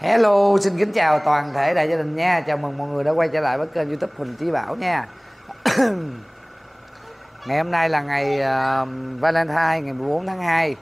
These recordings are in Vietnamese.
Hello, xin kính chào toàn thể đại gia đình nha. Chào mừng mọi người đã quay trở lại với kênh YouTube Huỳnh Chí Bảo nha. ngày hôm nay là ngày uh, Valentine, ngày 14 tháng 2.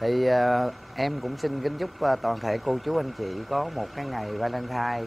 Thì uh, em cũng xin kính chúc uh, toàn thể cô chú anh chị có một cái ngày Valentine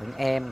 những em,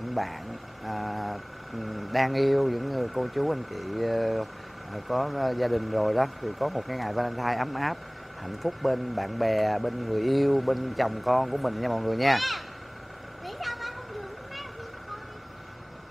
những bạn uh, đang yêu những người cô chú anh chị uh, có gia đình rồi đó thì có một cái ngày Valentine ấm áp hạnh phúc bên bạn bè bên người yêu bên chồng con của mình nha mọi người nha.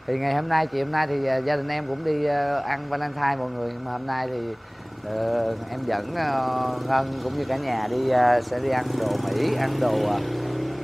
Thì ngày hôm nay chị hôm nay thì uh, gia đình em cũng đi uh, ăn valentine mọi người mà hôm nay thì uh, em dẫn uh, ngân cũng như cả nhà đi uh, sẽ đi ăn đồ mỹ ăn đồ uh,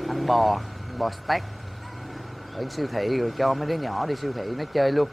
ăn bò ăn bò steak. Ở siêu thị rồi cho mấy đứa nhỏ đi siêu thị nó chơi luôn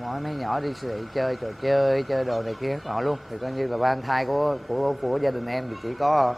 mọi mấy nhỏ đi siêu thị chơi trò chơi chơi đồ này kia họ luôn. Thì coi như là ban thai của của của gia đình em thì chỉ có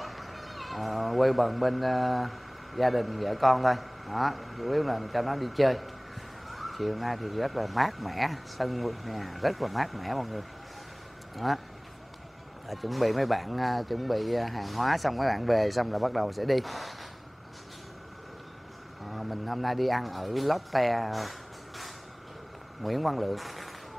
uh, quay bằng bên uh, gia đình vợ con thôi. Đó chủ yếu là cho nó đi chơi. Chiều nay thì rất là mát mẻ sân nhà rất là mát mẻ mọi người. Đó. À, chuẩn bị mấy bạn uh, chuẩn bị hàng hóa xong mấy bạn về xong là bắt đầu sẽ đi. À, mình hôm nay đi ăn ở Lotte Nguyễn Văn Lượng.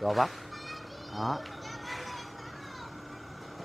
Gò Vấp. Đó.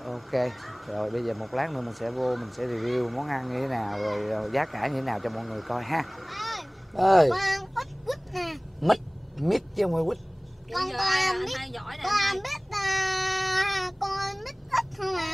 Ok rồi bây giờ một lát nữa mình sẽ vô mình sẽ review món ăn như thế nào rồi giá cả như thế nào cho mọi người coi ha. Ơi con quýt nè. Mít mít chứ không phải quýt. Con con biết con biết à, con biết ít không à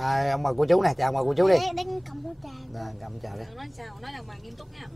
à, ông bà cô chú nè. Chào ông bà cô chú đi. Đang cầm cô chào Rồi, cầm chào đi. Nói chào nói đàng hoàng nghiêm túc nha.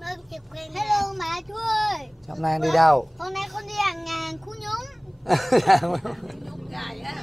Hello mẹ chú ơi. Hôm nay đi đâu? Hôm nay con đi ăn nhà hàng khu nhúng nhúng gài á.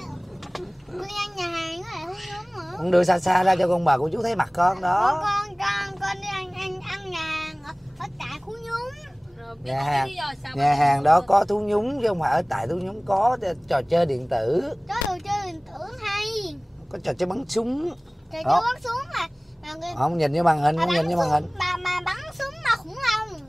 Con đi ăn nhà hàng với lại khu nhúng nữa. Con đưa xa xa ra cho con bà cô chú thấy mặt con đó. Con con con đi ăn ăn ăn nhà hàng ở, ở tại khu nhúng rồi biết nhà hàng sao mà nhà hàng đó có thú nhúng chứ không phải ở tại thú nhúng có trò chơi điện tử có đồ chơi điện tử hay có trò chơi bắn súng. Đó. cho bắn xuống là mà người không nhìn như màn hình mà không nhìn như màn súng hình. mà mà bắn súng mà khủng long.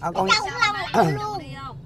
À, con mà lòng con luôn. không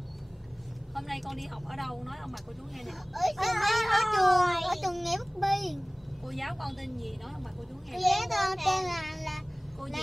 hôm nay con đi học ở đâu? Nói ông bà cô chú nghe nè. Ở, ở, ở trường ở trường nghĩa bút bi. Cô giáo con tên gì? Nói ông bà cô chú nghe Cô giáo con tên là là cô gì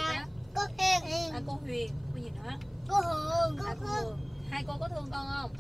cô Hiền à, cô Huyền. Cô gì nữa? Cô Hường. À, cô Hường. Hai cô có thương con không?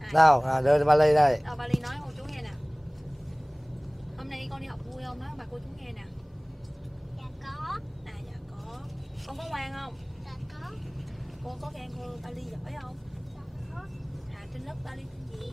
À, đâu? À, đưa vali đây. Đâu bà Ly nói cô chú nghe nè hôm nay con đi học vui không nói ông bà cô chú nghe nè dạ có à dạ có con có ngoan không dạ có cô có khen cô ba Ly giỏi không? Dạ có à trên lớp ba Ly tên gì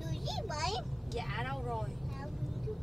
với bảy dạ đâu rồi? Dạ quỷ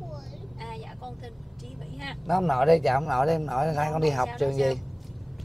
à dạ con tên Trí Vĩ ha. Nó ông nội đi chào ông nội đi ông nội hai con đi học Sao, trường sao? gì?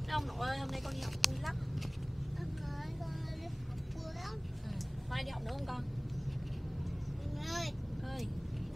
Nói ông nội ơi hôm nay con đi học vui lắm. Ông ơi con đi học vui lắm. Mai đi học nữa không con? Ơi. Ơi.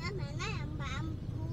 Nó nói bà ừ,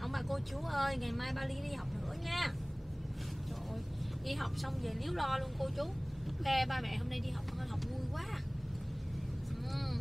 ông bà cô chú ơi ngày mai ba Ly đi học nữa nha đi học xong về líu lo luôn cô chú. Khoe ba mẹ hôm nay đi học con học vui quá. Ừ.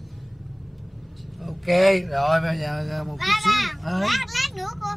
ok rồi bây giờ một chút xíu. ba lát lát nữa cô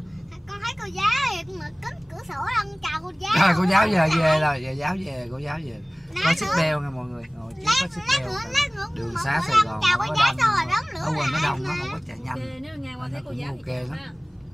con thấy cô giáo thì mở cánh cửa sổ lên chào cô giáo. Rồi cô giáo Chào. về rồi giờ giáo về cô giáo về. Có lát xích nữa. beo nha mọi người. Ngồi chỉ có xích lát beo nữa thôi. lát nữa đường xá Sài Gòn chào không cô có giáo xong rồi đóng lửa ở quên nó lại đông nó không có chạy ok nhanh. nếu nghe qua Ờ, thấy cô giáo ok lắm.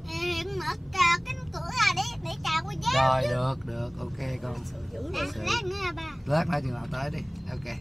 Hiện mở chào cánh cửa ra để chào cô giáo rồi được được ok con. Lát, Ok. lát nữa à ba lát nữa chừng nào tới đi ok.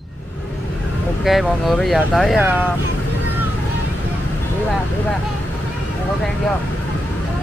Ok mọi người bây giờ tới uh... đi ba đi ba. Có khen vô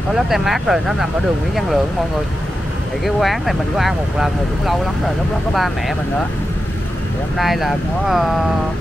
có lớp tem mát rồi nó nằm ở đường Nguyễn Văn Lượng mọi người. Thì cái quán này mình có ăn một lần rồi cũng lâu lắm rồi lúc đó có ba mẹ mình nữa. Thì hôm nay là có uh...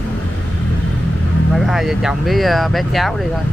mới có hai vợ chồng với ờ, bé cháu đi thôi.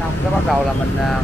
Xong cái bắt đầu là mình ờ,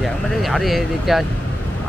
dẫn mấy đứa nhỏ đi đi chơi.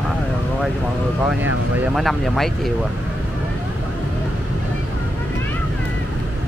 Đó, quay cho mọi người coi nha. Bây giờ mới 5 giờ mấy chiều à.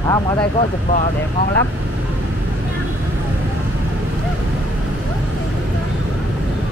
Không ở đây có thịt bò đẹp ngon lắm.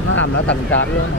Nó nằm ở tầng trệt luôn.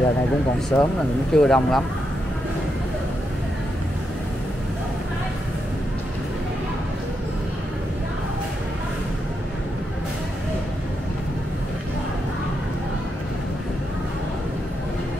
Giờ này cũng còn sớm nên cũng chưa đông lắm.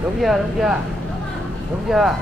Đúng chưa đúng chưa? Đúng chưa?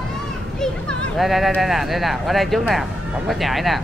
Đây đây đây đây nè đây nè, qua đây trước nè, không có chạy nè.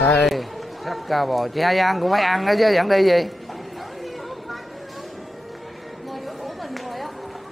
Đây sắp cao bò, chị hai ăn cũng phải ăn đó chứ dẫn đi gì?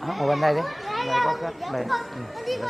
Á Đó, ngồi bên đây đi. Đây có khách. Đây. Ừ.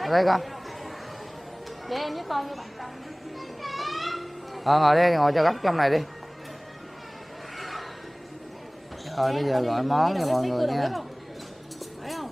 ở đây con. Để em với con như bạn ờ ngồi đi ngồi cho góc trong này đi. Rồi bây giờ gọi món cho mọi người nha. Phải không?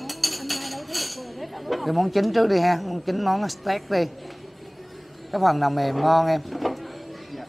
Ồ, anh mai đâu thấy được cô là bếp đâu đúng không? Cái món chính trước đi ha. Món chính món steak đi. Cái phần nào mềm ngon em? Dạ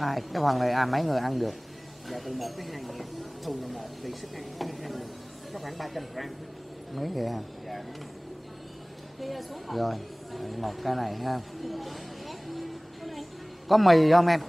ai. Cái phần này à mấy người ăn được dạ từ 1 tới 2 ngàn thường là một thì sức ăn có hai người. Có khoảng 300 gram. Mấy người hả? Dạ đúng rồi. Một cái này ha. Có mì không em?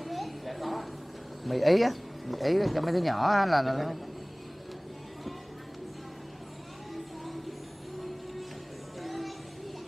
mì. Ý á. Mì ý á, cho mấy đứa nhỏ á là nó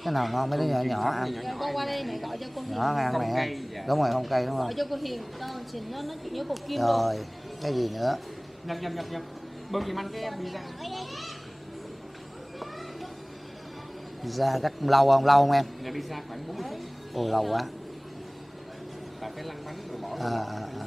cái nào ngon mấy đứa nhỏ nhỏ ăn? Dạ, con qua đây mẹ gọi cho cô Hiền. nhỏ ăn dạ. Đúng rồi không cây đúng gọi không cho cô Hiền cho xin nó nói chuyện với cô Kim luôn rồi cái gì nữa? Nhầm nhầm nhầm nhầm. Bơm giùm anh cái em đi ra ra chắc lâu không? Lâu không em? Nhà đi ra khoảng 40 phút ồ lâu quá. Và cái lăn bánh rồi bỏ À, à, à.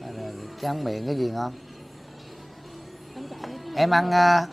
Là tráng miệng cái gì ngon? Em ăn à,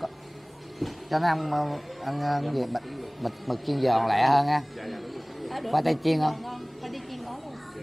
đó. cho nó ăn à, ăn à, cái gì? Mực mực, mực chiên giòn lẹ hơn ha dạ dạ rồi. À, tây được, chiên không?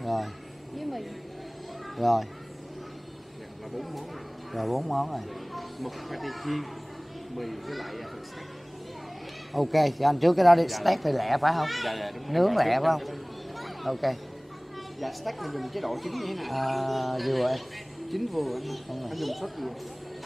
rồi. Rồi. dạ bốn món rồi. Bốn món rồi. Mực tây chiên mì với lại à, thịt steak. Ok cho anh trước cái đó đi. Steak phải lẹ phải không? Dạ dạ đúng. Nướng Dạ, lẹ phải không? ok. Dạ steak mình dùng chế độ chín như thế nào? À, vừa em. Chín vừa anh Đúng rồi. anh dùng sốt gì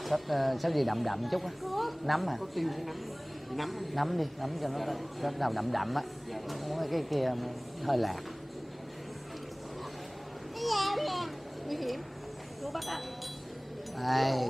sắp uh, sắp gì đậm đậm chút á. Nấm à? Có tiêu với nấm? Nấm nấm đi nấm cho nó có cái nào đậm đậm á. Dạ. Cái kia hơi lạc. Nguy hiểm. Chú bắt á đây.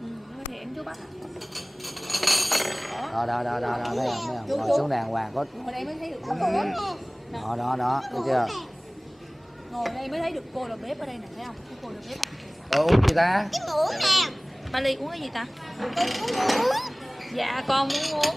Ừ, bắt á. Đó đó đó đó đó thấy không thấy không? Ngồi xuống đàng hoàng có ngồi đây mới thấy được cô bếp đó đó đó thấy chưa? ngồi đây mới thấy được cô là bếp ở đây nè thấy không? Cô là bếp à. ờ, uống gì ta? Cái mũ nè. Ba ly uống cái gì ta? Con muốn uống dạ con muốn uống.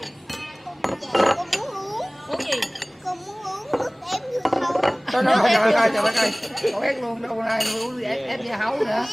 Dạ con muốn uống. Uống gì? Con muốn uống nước ép dưa hấu. Trời ơi, trời ơi, trời ơi, Cậu ép luôn đâu này, uống ép, ép dưa hấu nữa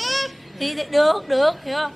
thì, thì được được hiểu không?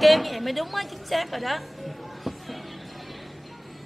Kem như vậy mới đúng á chính xác rồi đó.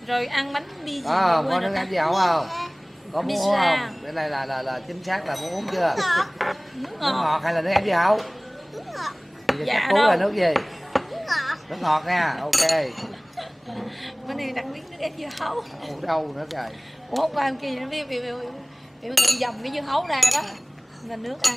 Rồi ăn bánh bi gì Có không, nước ép dưa hấu không? Có muốn uống Pizza. không? Đây này là, là, là chính xác là muốn uống chưa? ngọt. Nước Nước ngọt. hay là nước ép dưa hấu? nước ngọt Dạ chắc là nước gì? nước ngọt. Nước ngọt nha, ok. Bữa nay đặt miếng nước ép dưa hấu. Uống đâu nữa trời. Ủa hôm qua em kia nó biểu biểu biểu biểu dầm cái dưa hấu ra đó. Là nước ăn.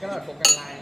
Cái đó là light nha là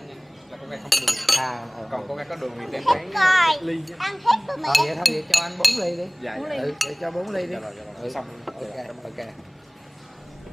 coca không đường À, ờ. còn coca có đường thì tem lấy Rồi. ly ăn hết rồi mẹ Ờ, vậy thôi vậy cho anh 4 ly đi dạ Bốn dạ. ly. Ừ, vậy cho 4 ly đi Dạ rồi, dạ rồi. Ừ. Xong. Ok, Dạ, ok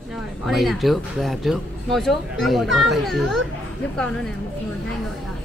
rồi bỏ đi Mì nè trước, ra trước ngồi xuống Mì ngồi có tay chưa? giúp con nữa nè một người hai người rồi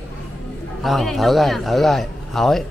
Không, này thử coi, thử coi, hỏi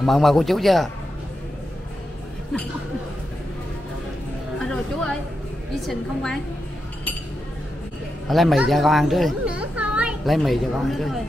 Mời mời cô chú chưa? à, rồi chú ơi đi xin không quay Lấy mì cho con ăn trước đi. Thôi Lấy mì cho con ăn trước đi.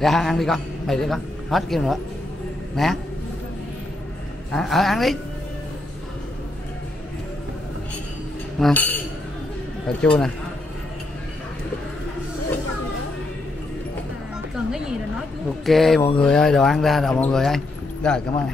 Ra ăn, đi con mày đi con. Hết kêu nữa. Nè. À, ở ăn đi. Nè. Cà chua nè. Cần cái gì rồi nói chú. Ok mọi người ơi đồ ăn ra rồi mọi người ơi. Rồi cảm ơn.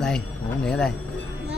Đây muỗng nghĩa đây.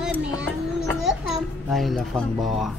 Ơi mẹ ăn nước không? Đây là phần bò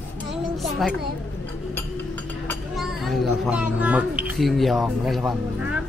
Steak. đây là phần mực chiên giòn đây là phần ngon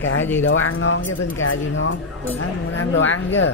cà gì đồ ăn ngon chứ tương cà gì ngon? Ăn, ăn đồ ăn chứ?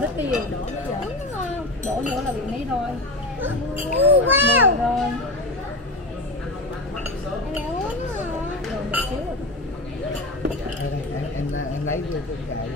Cái gì đổ nữa là bị thôi wow rồi một xíu em lấy cái cà đi.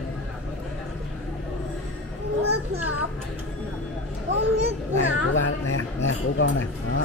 uống nước ngọt uống nước nè của ngọt ba nè nè của con nè đó.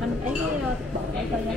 Anh ấy cái ờ, bò ở coi rồi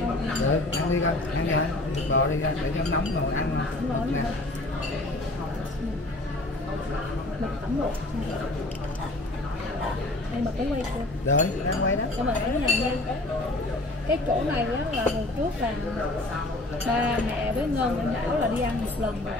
ăn đi con ăn rồi thịt bò đi con để cho nóng rồi ăn mà nè. Mình tẩm luộc Đây bật cái quay chưa? rồi. Đang quay đó. Cho mình cái này nha Cái chỗ này á là hồi trước là ba mẹ với Ngân em bảo là đi ăn một lần. Rồi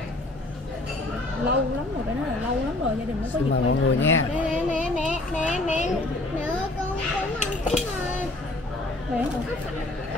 Lâu lắm rồi, phải nói là lâu lắm rồi gia đình mới có dịp mọi người nha. Mẹ mẹ mẹ mẹ mẹ mẹ con cũng ăn cái mà. Vậy hả?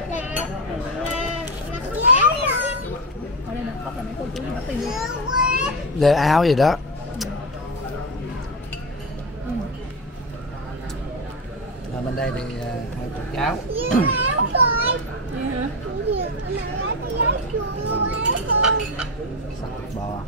là là là ghé Ở đây cả mấy cô chú đã tìm luôn lê áo gì đó ừ. ở bên đây thì à, hai cô cháu. Như sạch bò.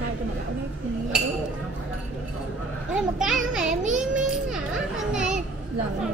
Hai đây một cái nữa mẹ miếng miếng nhỏ bên này Lần này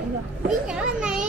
miếng nhỏ bên này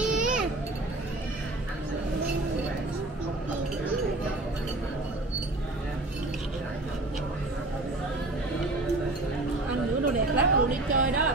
Ăn nữa đồ đẹp lát đồ đi chơi đó.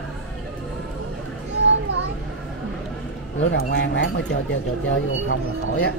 Lúc nào ngoan mát mới chơi chơi trò chơi chứ còn không là khỏi á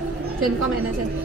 con mẹ nè Trình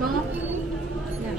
Ngon không? Nè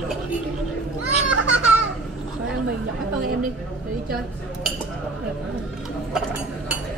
Thôi ăn mì giỏi con em đi Để đi chơi.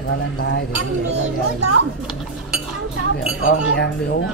Valentine thì như vậy thôi giờ giờ con đi ăn đi uống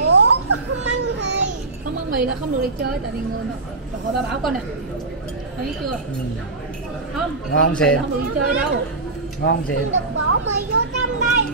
ủa không ăn gì Không ăn mì là không được đi chơi Tại vì người mà ba bảo con nè Thấy chưa? ừ. Không Ngon xịn. Không được đi chơi đâu ngon xịn được bỏ mì vô trong đây.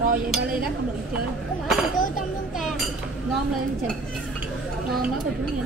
Rồi vậy ba Lê đó không được chơi. Có bỏ mì vô trong luôn kìa. Ngon lên Trình Ngon đó cô chú nha.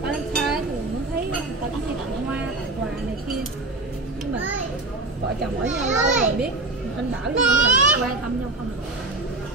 Valentine thường muốn thấy người ta có gì tặng hoa tặng quà này kia. Nhưng mà vợ chồng ở nhau lâu rồi biết. Anh bảo với là quan tâm nhau không được.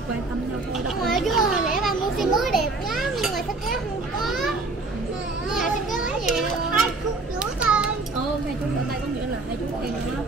Quan tâm nhau thôi đâu Ngoài chứ nãy bà mua xe mới đẹp lắm nhưng mà thiết kế không có nhưng mà thiết kế ở nhà hai khúc vỗ tay hai chú ở tay có nghĩa là hai chú em đó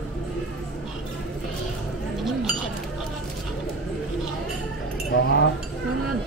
còn không ngon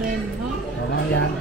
mềm ngon còn ngon danh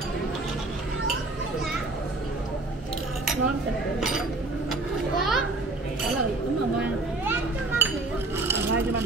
ngon thật có trả lời đúng là ngoan ngoan cho mình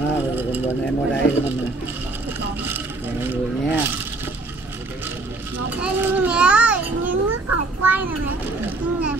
đó, bên, em ở đây của mình nè. Thịt mọi người nha em mẹ ơi nhìn nước ngọt quay nè mẹ nhìn nè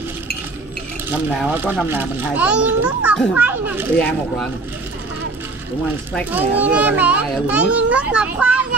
năm nào á, có năm nào mình hai Ê, chồng nhìn nước cũng ngọt quay nè. Đi ăn một lần. Cũng ăn steak này ở Valentine ở mẹ quận mẹ nhất nhìn nước ngọt quay nè.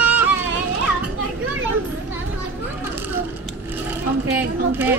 Cái cái mẹ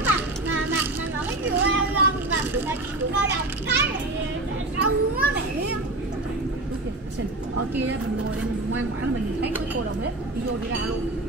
Xin. ở kia mình ngồi đây mình ngoan ngoãn mình thấy mấy cô đầu bếp đi vô đi ra luôn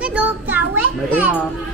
cái đồ cào quét mày tiếng không?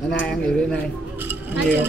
Bữa nay ăn nhiều đi này. Ăn nhiều.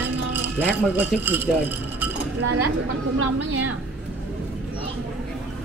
lát mới có sức đi chơi. Là lá thịt bắn khủng long đó nha.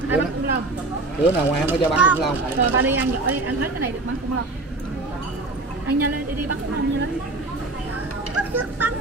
Ai bắn khủng long. Bữa nào ngoan mới cho bắn khủng long? Rồi ba đi ăn giỏi đi. Ăn hết cái này được bắn khủng long. Ăn nhanh lên đi đi bắn khủng long nhanh lên.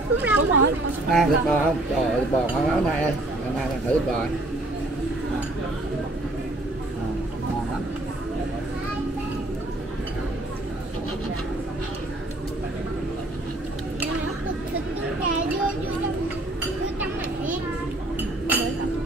Đúng rồi. À thịt bò không? Trời ơi thịt bò ngon lắm nay ơi. Hôm nay thử thịt bò à, ngon lắm Mẹ nó thịt thịt trứng gà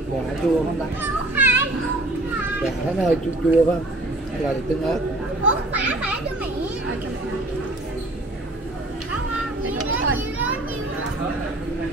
trong trong hả chua không ta? Không hai dạ nó hơi chua chua phải không? Hay là tương ớt? Ủa bả cho mẹ đó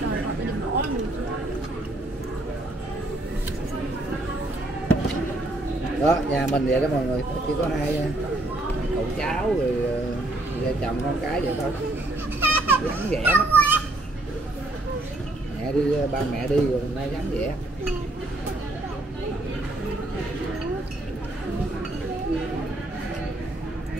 trời đừng người đó nhà mình vậy đó mọi người chỉ có hai cậu cháu rồi ờ, vợ chồng con cái vậy thôi. Vắng vẻ lắm. Mẹ đi ờ, ba mẹ đi rồi nay vắng vẻ.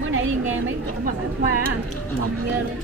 Bữa nãy đi nghe mấy chỗ mà hoa á không ghê luôn.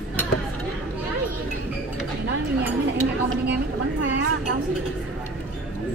Nói đi ngang mấy nãy nghe ông đi ngang mấy chỗ bán hoa á đâu?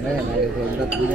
Mấy ngày này thường ta đi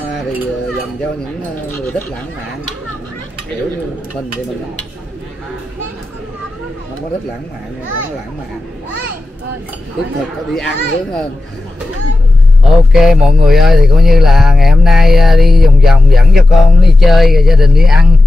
hoa thì ờ, dành cho những ờ, người thích lãng mạn. Kiểu như mình thì mình không có thích lãng mạn nhưng vẫn lãng mạn. Tiếp thực có đi ăn sướng hơn. Ok mọi người ơi thì coi như là ngày hôm nay à, đi vòng vòng dẫn cho con đi chơi rồi gia đình đi ăn.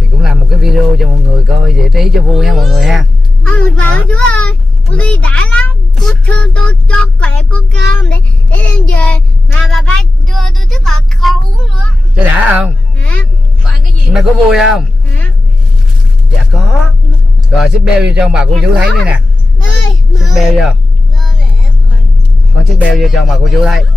Thì cũng làm một cái video cho mọi người coi giải trí cho vui nha mọi người ha. Ông một bảo chú ơi con đi đã lắm cô thương tôi cho quẹ cô cơm để để lên về mà bà ba đưa tôi tức là con uống nữa Chứ đã không? hả Có ăn cái gì? Hôm nay có vui không? hả? Dạ có. Rồi xích beo vô cho ông bà cô chú thấy đi nè. Xích beo vô. Con xích beo vô cho ông bà cô chú thấy.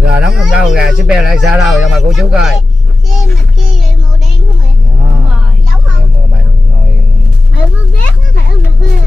Rồi, nóng không? Đâu? Kìa. Xích beo lại sao đâu cho bà cô chú coi.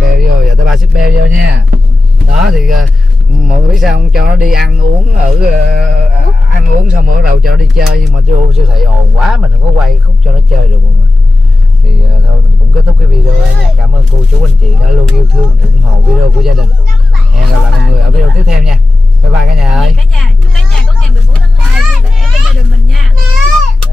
Beo vô. Giờ tới ba xích beo vô nha. Đó thì mà biết sao không cho nó đi ăn uống ở uh, ăn uống xong rồi bắt đầu cho nó đi chơi nhưng mà vô siêu thị ồn quá mình không có quay khúc cho nó chơi được mọi người. Thì uh, thôi mình cũng kết thúc cái video này nha. Cảm ơn cô chú anh chị đã luôn yêu thương ủng hộ video của gia đình. Hẹn gặp lại mọi người ở video tiếp theo nha. Bye bye cả nhà ơi. cả nhà chúc cả nhà có ngày 14